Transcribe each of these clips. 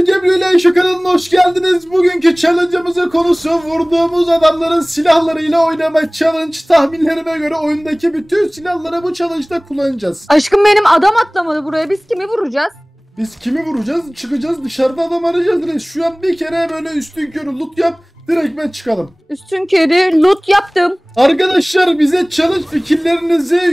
Gebru ile Ayşe kanalına hoş geldiniz. Bugünkü challenge'ımızın konusu vurduğumuz adamların silahlarıyla oynama challenge. Tahminlerime göre oyundaki bütün silahları bu challenge'da kullanacağız. Aşkım benim adam atlamadı buraya. Biz kimi vuracağız? Biz kimi vuracağız? Çıkacağız dışarıda adam arayacağız. reis. Şu an bir kere böyle üstün körü loot yap. Direkt ben çıkalım. Üstün körü loot yaptım. Arkadaşlar bize challenge fikirlerinizi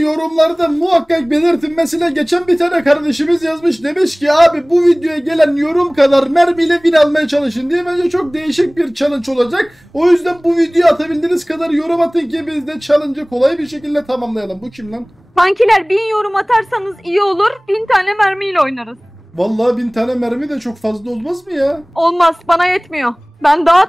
yorumlarda muhakkak belirtin. Mesela geçen bir tane kardeşimiz yazmış demiş ki abi bu videoya gelen yorum kadar mermiyle win almaya çalışın diye bence çok değişik bir challenge olacak. O yüzden bu videoyu atabildiğiniz kadar yorum atın ki biz de challenge'ı kolay bir şekilde tamamlayalım. Bu kim lan? Kankiler bin yorum atarsanız iyi olur. Bin tane mermiyle oynarız. Vallahi bin tane mermi de çok fazla olmaz mı ya? Olmaz bana yetmiyor. Ben dağa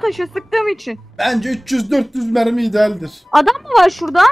taşı sıktığım için. Bence 300-400 mermi idealdir. Adam mı var şurada?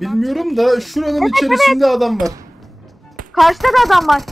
Bilmiyorum da şuranın içerisinde adam var. Karşıda da adam var.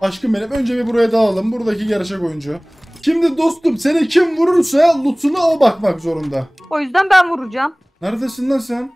Aşkım benim önce bir buraya dağılalım. Buradaki gerçek oyuncu. Şimdi dostum seni kim vurursa lootuna o bakmak zorunda. O yüzden ben vuracağım. Neredesin lan sen?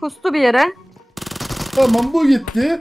Kustu bir yere. Tamam bu gitti.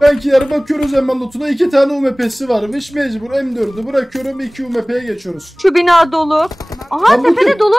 Belki yarı bakıyoruz hemen lootuna. iki tane UMP'si varmış. Mecbur M4'ü bırakıyorum. 2 UMP'ye geçiyoruz. Şu bina dolu. Aha Lan tepede kim? dolu.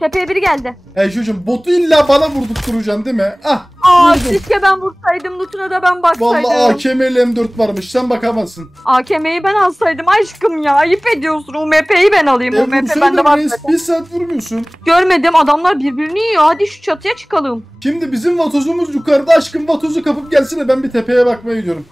Tepeye biri geldi. Ey çocuğum botu illa bana vurdurturacaksın değil mi? Ah Aa vurdum. keşke ben vursaydım. Lootuna da ben baksaydım. Vallahi AKM'li M4 varmış. Sen bakamazsın. AKM'yi ben alsaydım aşkım ya. Ayıp ediyorsun. UMP'yi ben alayım. E, UMP bende var. reis. Bir saat vurmuyorsun. Görmedim adamlar birbirini yiyor. Hadi şu çatıya çıkalım. Şimdi bizim vatozumuz yukarıda. Aşkım vatozu kapıp gelsene. Ben bir tepeye bakmaya gidiyorum.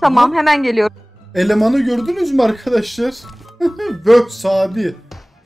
Tamam hemen geliyorum. Elemanı gördünüz mü arkadaşlar? Vöh Sadi.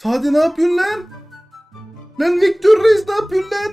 Sadi ne yapıyorsun lan? Lan Victor Reis ne yapıyorsun lan?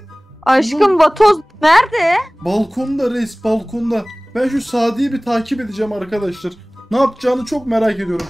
Aşkım vatoz nerede? Balkonda reis balkonda. Ben şu Sadi'yi bir takip edeceğim arkadaşlar. Ne yapacağını çok merak ediyorum.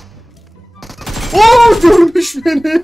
Oo görmüş beni.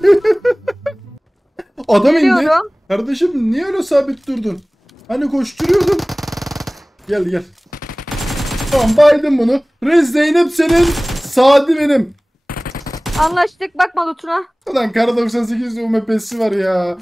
Adam indi. Geliyorum. Kardeşim niye öyle sabit durdun? Hani koşturuyordun. Gel gel. Tamam baydım bunu. Reis Zeynep senin. Sadi benim. Anlaştık bakma lootuna. Ulan kara 98 UMP'si var ya.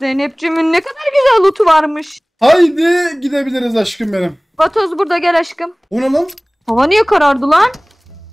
Zeynepcimin ne kadar güzel lootu varmış. Haydi gidebiliriz aşkım benim. Vatoz burada gel aşkım. O ne lan? Hava niye karardı lan?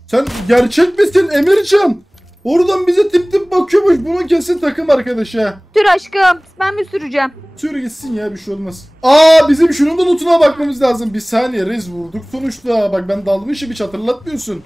Sen gerçek misin Emircan? Oradan bize tip tip bakıyormuş. Bunun kesin takım arkadaşı ha. Sür aşkım. Ben mi süreceğim? Sür gitsin ya bir şey olmaz. Aa bizim şunun da lootuna bakmamız lazım. Bir saniye rez vurduk sonuçta. Bak ben dalmışım hiç hatırlatmıyorsun.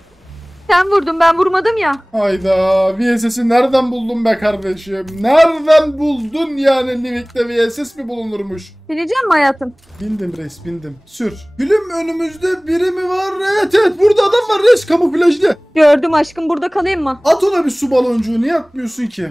Sen vurdun ben vurmadım ya. Hayda VSS'i nereden buldun be kardeşim? Nereden buldun yani Livik'te VSS mi bulunurmuş? Bineceğim mi hayatım? Bindim reis bindim. Sür. Gülüm önümüzde biri mi var? Evet evet burada adam var reis kamuflajlı. Gördüm aşkım burada kalayım mı? At ona bir su baloncuğu niye atmıyorsun ki?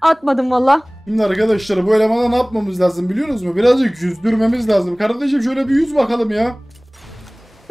Atmadım valla. Şimdi arkadaşlar bu elemana ne yapmamız lazım biliyorsunuz mu? Birazcık yüzdürmemiz lazım. Kardeşim şöyle bir yüz bakalım ya.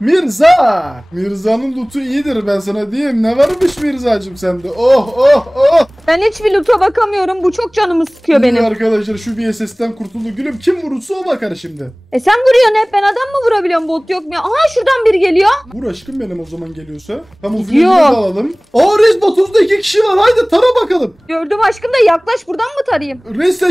Mirza! Mirza'nın lootu iyidir ben sana diyeyim. Ne varmış Mirza'cım sende? Oh oh oh! Ben hiçbir loot'a bakamıyorum. Bu çok canımı sıkıyor İyi benim. arkadaşlar şu VSS'ten kurtuldu. Gülüm kim vurursa o bakar şimdi. E sen vuruyorsun hep. Ben adam mı vurabiliyorum? Bot yok mu ya? Aha şuradan biri geliyor. Vur aşkım benim o zaman geliyorsa. Kamuflajını Gidiyor. da alalım. Aa Rez 30'da iki kişi var. Haydi tara bakalım. Gördüm aşkım da yaklaş buradan mı tarayayım? Rez sen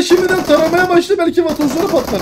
şimdiden taramaya başla belki vatozları patlar.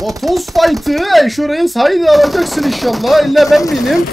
Vatoz fight'ı Rez haydi alacaksın inşallah. İlla ben miyim?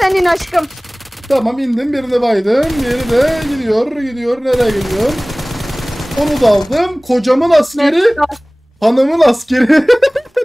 Senin aşkım. Tamam indim birine baydım. Diğeri de gidiyor gidiyor nereye gidiyor? Onu da aldım. Kocamın askeri, hanımın askeri.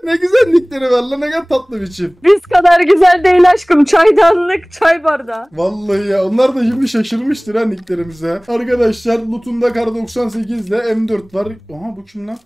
ne güzel nickleri var lan ne kadar tatlı biçim. Biz kadar güzel değil aşkım. Çaydanlık, çay bardağı. Vallahi ya onlar da şimdi şaşırmıştır ha nicklerimize. Arkadaşlar lootunda kar 98 ile M4 var. Aha bu kim lan?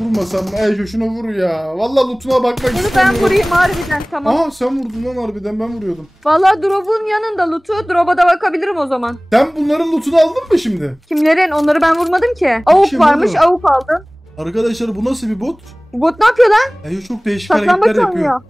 Vurmasam mı? Ey şuna vur ya. Vallahi lootuna bakmak Bunu ben istemiyorum. vurayım harbiden tamam. Aha sen vurdun lan harbiden ben vuruyordum. Valla drop'un yanında loot'u. Drop'a da bakabilirim o zaman. Sen bunların lootunu aldın mı şimdi? Kimlerin? Onları ben vurmadım ki. Avuk Kim varmış. oğlum? Avuk aldım. Arkadaşlar bu nasıl bir bot? Bu bot ne yapıyor lan? Ey çok değişik Saklanmak hareketler yapıyor. sanıyor.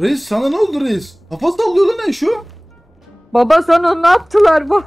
Reis sana ne oldu reis? Kafa sallıyor lan ey şu. Baba sana ne yaptılar bu?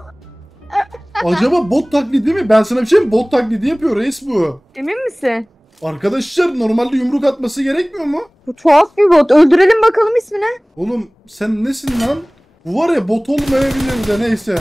Acaba bot taklidi mi? Ben sana bir şey mi? Bot taklidi yapıyor reis bu. Emin misin? Arkadaşlar normalde yumruk atması gerekmiyor mu? Bu tuhaf bir bot. Öldürelim bakalım ismini. Oğlum sen nesin lan? Bu var ya bot olmayabilir de neyse.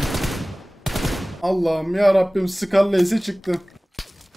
Allah'ım ya Rabbim Scarlet'e çıktı.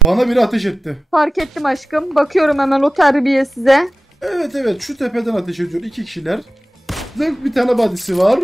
Bana biri ateş etti. Fark ettim aşkım. Bakıyorum hemen o terbiye size. Evet evet şu tepeden ateş ediyor iki kişiler. Zınk bir tane badisi var.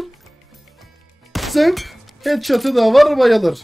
Zınk headshot'ı da var bayılır.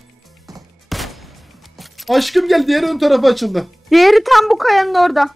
Aşkım gel diğer ön tarafı açıldı. Diğeri tam bu kayanın orada.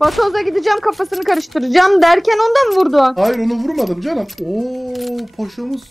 Batoz'a gideceğim kafasını karıştıracağım derken ondan mı vurdu? Hayır onu vurmadım canım. Oo paşamız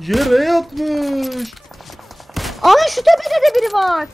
yere yatmış. Aa şu tepede de biri var.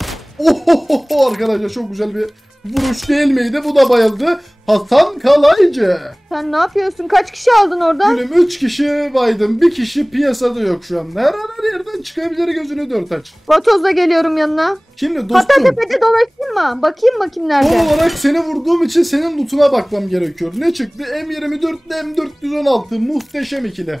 Ohohoho arkadaşlar çok güzel bir vuruş değil miydi? Bu da bayıldı. Hasan Kalaycı. Sen ne yapıyorsun? Kaç kişi aldın oradan? Gülüm 3 kişi baydım. Bir kişi piyasada yok şu anda. Her an her yerden çıkabilir gözünü dört aç. Batoz'la geliyorum yanına. Şimdi Hatta dostum tepede dolaşayım mı? Bakayım bakayım son nerede? olarak seni vurduğum için senin lootuna bakmam gerekiyor. Ne çıktı? M24 ile M416 muhteşem ikili.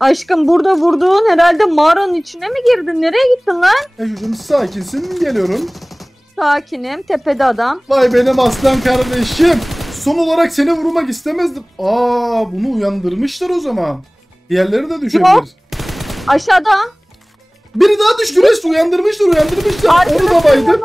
Aşkım burada vurduğun herhalde mağaranın içine mi girdin? Nereye gittin lan? Eşucum sakinsin geliyorum. Sakinim. Tepede adam. Vay benim aslan kardeşim. Son olarak seni vurmak istemezdim. Aa bunu uyandırmışlar o zaman. Diğerleri de düşebilir. Aşağıda. Biri daha düştü reis uyandırmışlar uyandırmışlar. Onu da baydım.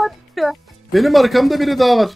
Benim arkamda biri daha var.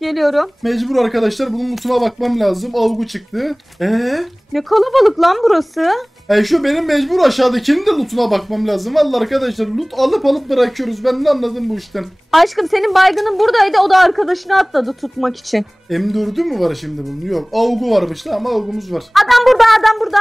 Geliyorum. Mecbur arkadaşlar bunun lootuna bakmam lazım. Avgu çıktı. Eee? Ne kalabalık lan burası. E şu benim mecbur aşağıdakinin de lootuna bakmam lazım. Vallahi arkadaşlar loot alıp alıp bırakıyoruz. Ben ne anladım bu işten. Aşkım senin baygının buradaydı. O da arkadaşını atladı tutmak için. M4'ü mü var şimdi bunun? Yok. Avgu varmış da ama avgumuz var. Adam burada adam burada.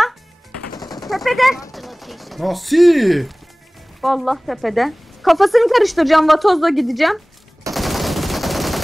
Tepede. Nasıl? Vallahi tepede. Kafasını karıştıracağım. Vatoz'la gideceğim.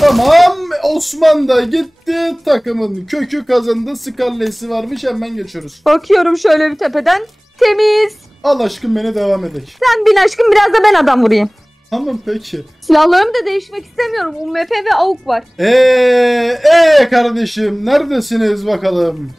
Tamam. Osman da gitti. Takımın kökü kazandı. Scarlet'si varmış. Hemen geçiyoruz. Bakıyorum şöyle bir tepeden. Temiz. Al aşkım beni devam edek. Sen bin aşkım biraz da ben adam vurayım. Tamam peki. Silahlarımı da değişmek istemiyorum. UMP ve AUK var. Eee ee kardeşim neredesiniz bakalım?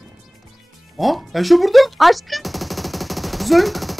Ha? E şu burada. Aşkım Zınk.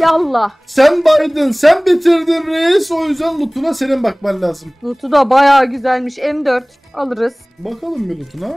Yallah. Sen baydın, sen bitirdin reis. O yüzden lootuna senin bakman lazım. Loot'u da bayağı güzelmiş. M4 alırız. Bakalım bir lootuna.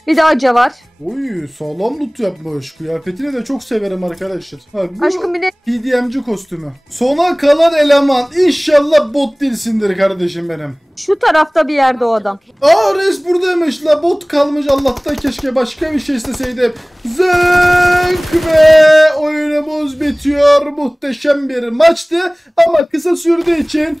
Bir de acı var. Oy sağlam loot yapmış. Kıyafetini de çok severim arkadaşlar. Bak bu Aşkım bir de PDM'ci kostümü. Sona kalan eleman. İnşallah bot değilsindir kardeşim benim. şu tarafta bir yerde o adam. Aa reis buradaymış la bot kalmış Allah'ta keşke başka bir şey isteseydim. Zınk ve oyunumuz bitiyor. Muhteşem bir maçtı ama kısa sürdüğü için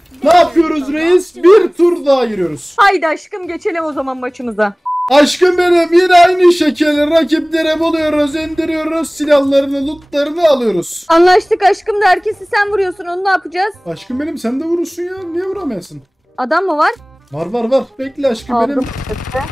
ne yapıyoruz reis? Bir tur daha giriyoruz. Haydi aşkım geçelim o zaman maçımıza. Aşkım benim yine aynı şekilde rakiplere buluyoruz, indiriyoruz, silahlarını, lootlarını alıyoruz. Anlaştık aşkım da herkesi sen vuruyorsun onu ne yapacağız? Aşkım benim sen de vurursun ya niye vuramıyorsun? Adam mı var? Var var var bekle aşkım Aldım.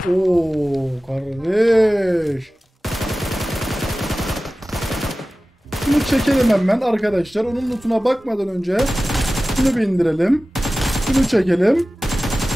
benim. Oo kardeş. Şunu çekelim hemen arkadaşlar. Onun lootuna bakmadan önce şunu bir indirelim. Şunu çekelim.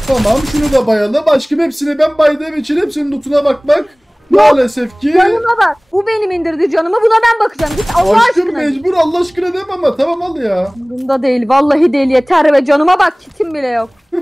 Tamam şunu da bayalım. Aşkım hepsini ben baydığım için hepsinin lootuna bakmak maalesef ki Canıma bak. Bu benim indirdi canımı buna ben bakacağım. Git Allah aşkım aşkına. mecbur Allah aşkına deme ama tamam al ya. Bunda değil vallahi değil yeter ve canıma bak kitim bile yok.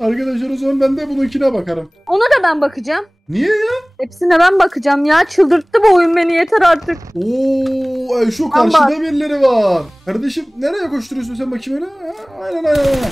Arkadaşlar o zaman ben de bununkine bakarım. Ona da ben bakacağım. Niye ya? Hepsine ben bakacağım ya. Çıldırttı bu oyun beni yeter artık. Oo, ay şu karşıda birileri var. Kardeşim nereye koşturuyorsun sen bakayım öyle? Ha, Aynen aynen aynen.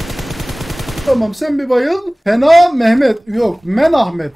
Tamam sen bir bayıl. Fena Mehmet. Yok Men Ahmet.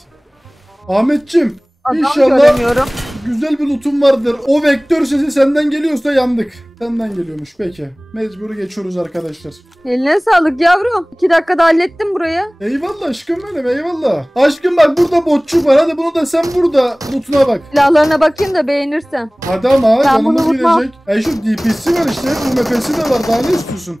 Ahmetçim Adam İnşallah- güzel bir lootum vardır. O vektör sesi senden geliyorsa yandık. Senden geliyormuş peki. Mecbur geçiyoruz arkadaşlar. Eline sağlık yavrum. İki dakikada hallettim burayı. Eyvallah aşkım benim eyvallah. Aşkım bak burada botçuk var. Hadi bunu da sen burada lootuna bak. Silahlarına bakayım da beğenirsen. Hadi ama Ben canımız gidecek. Ay şu DP'si var işte. UMP'si de var. Daha ne istiyorsun?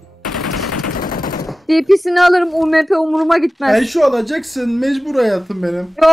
DP'sini alırım UMP umuruma gitmez. Ay şu alacaksın. Mecbur hayatım benim. Yo,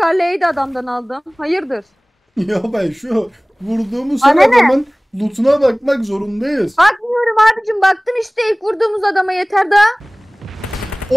Carle'yi de adamdan aldım. Hayırdır? ya ben şu vurduğumuz Bana son ne? adamın lootuna bakmak zorundayız. Bakmıyorum abicim baktım işte ilk vurduğumuz adama yeter daha.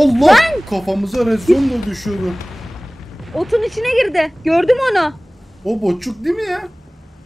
Allah kafamıza rezyonla düşüyordu. Otun içine girdi. Gördüm onu. O botçuk değil mi ya?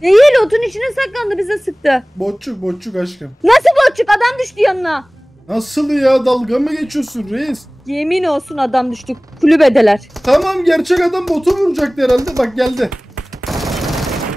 Değil otun içine saklandı bize sıktı. Botçuk botçuk aşkım. Nasıl boçuk adam düştü yanına. Nasıl ya dalga mı geçiyorsun reis? Yemin olsun adam düştü. Kulübedeler. Tamam gerçek adam botu vuracaktı herhalde. Bak geldi.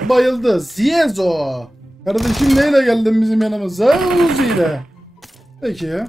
Bayıldı. Ziezo. Kardeşim neyle geldin bizim yanımıza? Uzi ile. Peki ya.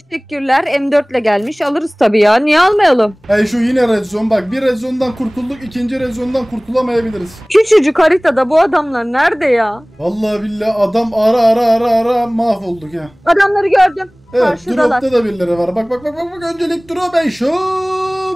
Teşekkürler. M4 ile gelmiş. Alırız tabii ya. Niye almayalım? Hey şu yine red zone bak bir red zone'dan kurtulduk ikinci red zone'dan kurtulamayabiliriz. Küçücük haritada bu adamlar nerede ya? Vallahi billahi adam ara ara ara ara mahvolduk ya. Adamları gördüm. Evet Karşıdalar. dropta da birileri var. Bak bak bak bak bak öncelik drop ben şu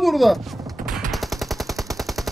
burada.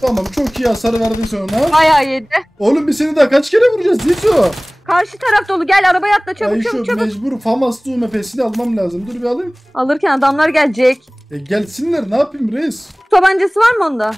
Tamam çok iyi hasar verdin sen ona. Bayağı yedi. Oğlum biz seni daha kaç kere vuracağız Zizo? Karşı taraf dolu. Gel arabaya atla çabuk Ay çabuk şu çabuk. mecbur Famaslı UMP'sini almam lazım. Dur bir alayım. Alırken adamlar gelecek. E gelsinler ne yapayım reis? Tabancası var mı onda?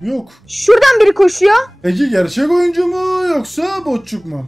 Yok. Şuradan biri koşuyor. Peki gerçek oyuncu mu yoksa botçuk mu?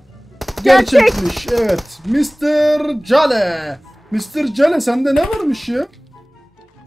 Gerçek. Gerçekmiş evet. Mr. Jale. Mr. Jale sende ne varmış ya?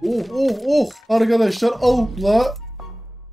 Oh oh oh. Arkadaşlar AUK'la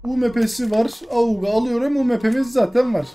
UMP'si var. AUK'u alıyorum. UMP'miz zaten var.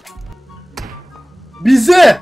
Bize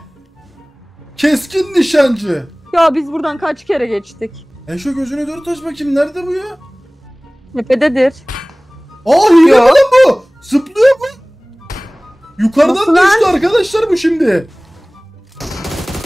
keskin nişancı. Ya biz buradan kaç kere geçtik? E şu gözüne dört aç bakayım. Nerede bu ya? Tepededir. Aa hile mi lan bu? Zıplıyor bu. Yukarıdan Nasıl lan? düştü arkadaşlar bu şimdi.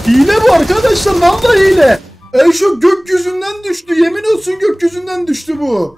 Hile bu arkadaşlar vallahi hile. E şu gökyüzünden düştü yemin olsun gökyüzünden düştü bu.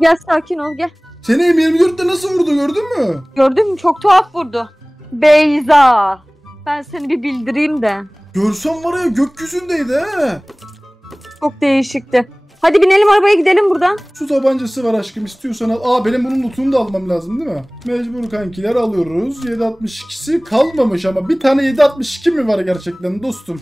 Gel sakin ol gel. Seni M24'te nasıl vurdu gördün mü? Gördün mü? Çok tuhaf vurdu. Beyza. Ben seni bir bildireyim de. Görsem var ya gökyüzündeydi he. Çok değişikti. Hadi binelim arabaya gidelim buradan. Su tabancası var aşkım istiyorsan al. Aa benim bunun lootunu da almam lazım değil mi? Mecbur kankiler alıyoruz. 7.62'si kalmamış ama bir tane 7.62 mi var gerçekten dostum?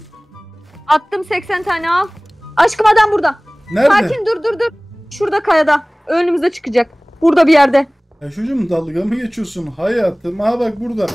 Attım 80 tane al. Aşkım adam burada. Nerede? Sakin dur dur dur. Şurada kayada. Önümüze çıkacak. Burada bir yerde. Ya çocuğum dalga mı geçiyorsun hayatım? Ha bak burada.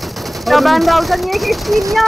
Ya ben dalga niye geçeyim ya?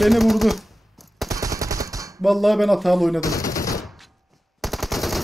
Beni vurdu. Vallahi ben hatalı oynadım.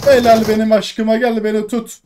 Helal benim aşkıma gel beni tut.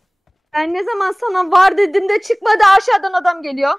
Ben ne zaman sana var dedim de çıkmadı aşağıdan adam geliyor.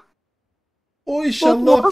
O inşallah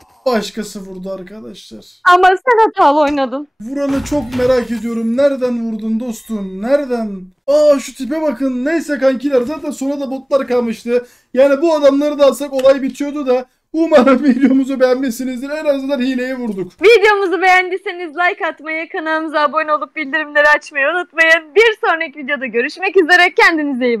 başkası vurdu arkadaşlar. Ama sen hatalı oynadın. Vuranı çok merak ediyorum. Nereden vurdun dostum? Nereden? Aa şu tipe bakın. Neyse kankiler zaten sonra da botlar kalmıştı. Yani bu adamları da alsak olay bitiyordu da. Umarım videomuzu beğenmişsinizdir. En azından hileyi vurduk. Videomuzu beğendiyseniz like atmayı, kanalımıza abone olup bildirimleri açmayı unutmayın. Bir sonraki videoda görüşmek üzere. Kendinize iyi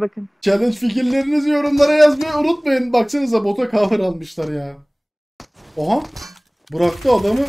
bakın. Challenge fikirlerinizi yorumlara yazmayı unutmayın. Baksanıza bota cover almışlar ya. Oha. Bıraktı adamı.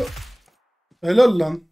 Helal lan.